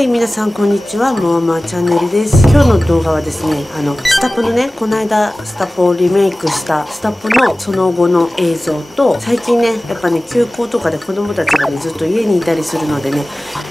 はい、皆さんこんにちは。モアマーチャンネルです。今日の動画はですね、あの、スタポのね、この間スタポをリメイクしたスタポのその後の映像と、最近ね、やっぱね、休校とかで子供たちがね、ずっと家にいたりするのでね、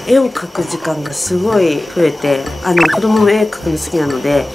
絵を描く時間がすごい増えて、あの、子供も絵描くの好きなので、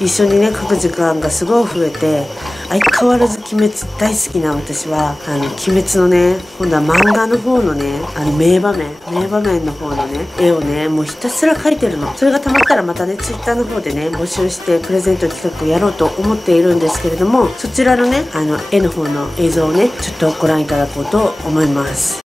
一緒にね、描く時間がすごい増えて、相変わらず鬼滅大好きな私はあの鬼滅のね今度は漫画の方のねあの名場面名場面の方のね絵をねもうひたすら描いてるの。それがたまったらまたね twitter の方でね募集してプレゼント企画やろうと思っているんですけれどもそちらのねあの絵の方の映像をねちょっとご覧いただこうと思います。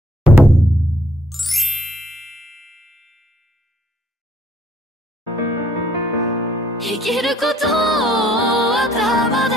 生きることを頭で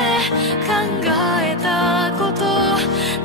考えたこと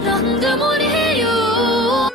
何でも理由を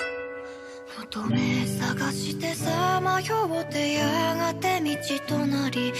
求め探してさまよってやがて道となり幾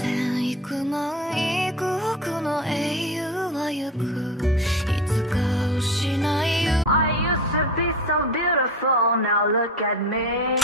千幾万幾億の英雄は行くいつか失いゆ I used to be so beautiful now look at me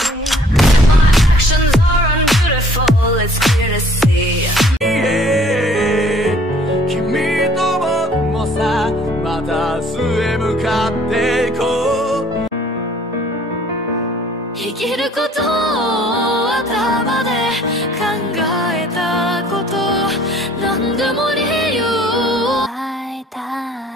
My actions are unbeautiful it's clear to see Yeah.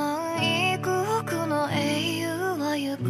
万幾億の英雄は行く。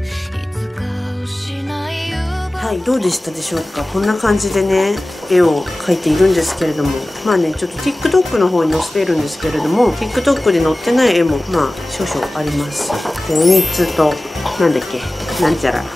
いつか失いはいどうでしたでしょうか？こんな感じでね絵を描いているんですけれども。まあねちょっと TikTok の方に載せているんですけれども TikTok で載ってない絵もまあ少々あります。でおにつとなんだっけ？なんちゃら。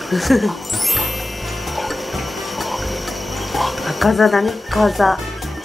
赤座だね赤座。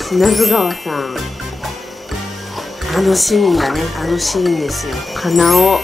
品津川さん。あのシーンだねあのシーンですよ。かなお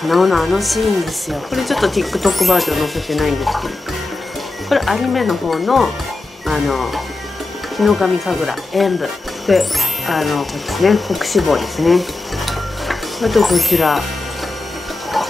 かなおのあのシーンですよ。これちょっと TikTok バージョン載せてないんですけどこれアニメの方のあの日の神神楽演舞であのこっちね北志望ですね。あとこちら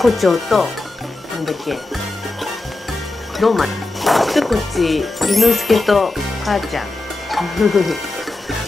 胡蝶となんだっけローマでこっち伊之助と母ちゃん。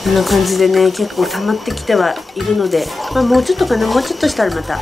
こんな感じでね結構溜まってきてはいるので、まあ、もうちょっとかなもうちょっとしたらまた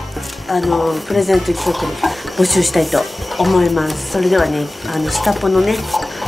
あのプレゼント企画に募集したいと思います。それではねあのスタポのね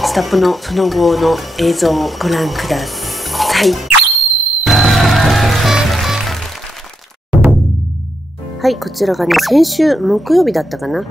スタポのその後の映像をご覧ください。はいこちらがね先週木曜日だったかな。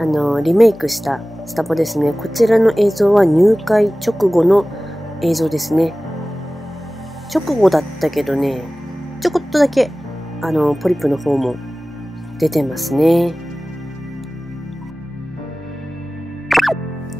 あのリメイクしたスタポですね。こちらの映像は入会直後の映像ですね。直後だったけどね、ちょこっとだけ、あの、ポリプの方も出てますね。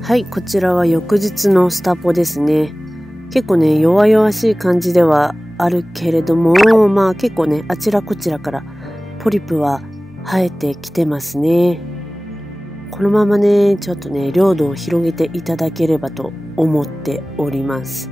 はい、こちらは翌日のスタポですね。結構ね、弱々しい感じではあるけれども、まあ結構ね、あちらこちらからポリプは生えてきてますね。このままね、ちょっとね、領土を広げていただければと思っております。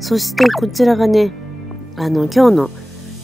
そしてこちらがね、あの、今日の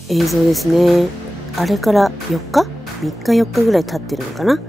映像ですね。あれから4日 ?3 日4日ぐらい経ってるのかな？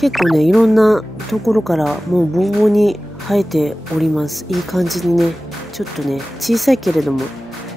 結構ね、いろんなところからもうボーボーに生えております。いい感じにね、ちょっとね、小さいけれども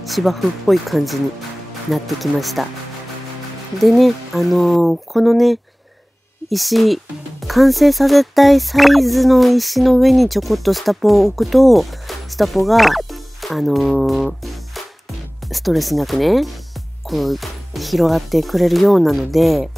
芝生っぽい感じになってきました。でね、あのーこのね、石、完成させたいサイズの石の上にちょこっとスタポを置くと、スタポが、あのーストレスなくね、こう、広がってくれるようなので、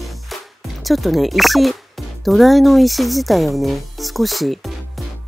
ちょっとね、石、土台の石自体をね、少し、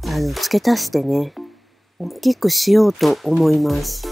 あの、付け足してね、大きくしようと思います。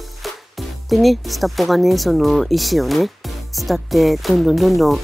でね、スタポがね、その石をね、伝って、どんどんどんどん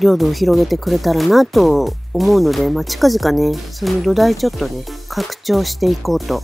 領土を広げてくれたらなと思うので、まあ、近々ね、その土台ちょっとね、拡張していこうと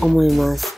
思います。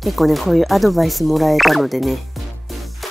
結構ね、こういうアドバイスもらえたのでね、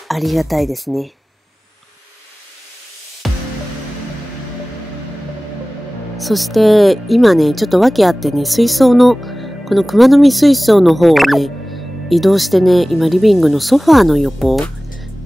ありがたいですね。そして今ね、ちょっと訳あってね、水槽の、この熊の実水槽の方をね、移動してね、今リビングのソファーの横、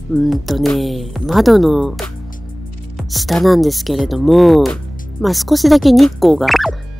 うんとね、窓の下なんですけれども、まあ少しだけ日光が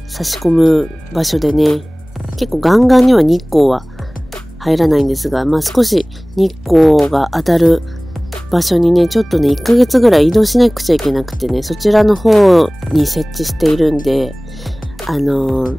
差し込む場所でね、結構ガンガンには日光は入らないんですが、まあ少し日光が当たる場所にね、ちょっとね、1ヶ月ぐらい移動しなくちゃいけなくてね、そちらの方に設置しているんで、あのー、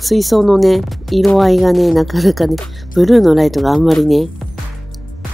水槽のね、色合いがね、なかなかね、ブルーのライトがあんまりね、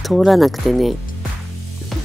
通らなくてね、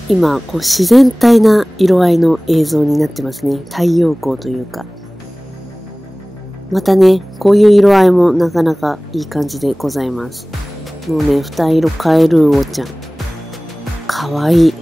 今、こう自然体な色合いの映像になってますね。太陽光というか。またね、こういう色合いもなかなかいい感じでございます。もうね、二色変えるおちゃん。かわいい。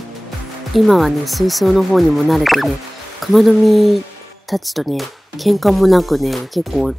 今はね、水槽の方にも慣れてね、熊の実たちとね、喧嘩もなくね、結構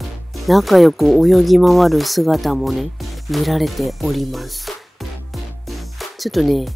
仲良く泳ぎ回る姿もね、見られております。ちょっとね、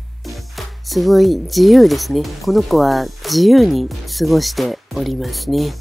すごい自由ですね。この子は自由に過ごしておりますね。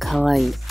かわいい。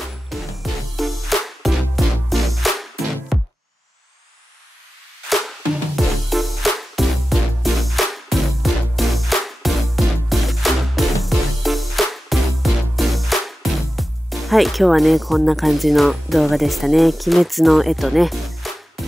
はい、今日はね、こんな感じの動画でしたね。鬼滅の絵とね、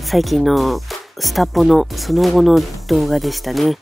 最近のスタポのその後の動画でしたね。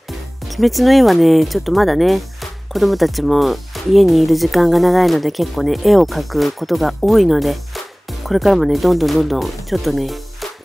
鬼滅の絵はね、ちょっとまだね、子供たちも家にいる時間が長いので結構ね、絵を描くことが多いので、これからもね、どんどんどんどんちょっとね、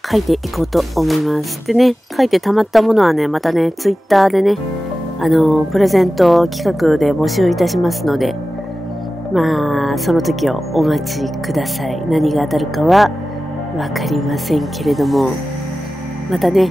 描いていこうと思います。でね、描いて溜まったものはね、またね、ツイッターでね、あの、プレゼント企画で募集いたしますので、まあ、その時をお待ちください。何が当たるかはわかりませんけれども、またね、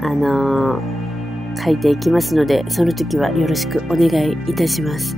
あのー、書いていきますので、その時はよろしくお願いいたします。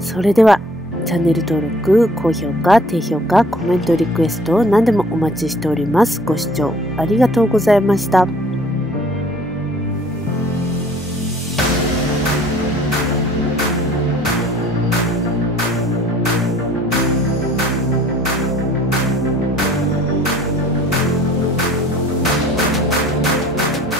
それではチャンネル登録、高評価、低評価、コメント、リクエスト何でもお待ちしております。ご視聴ありがとうございました。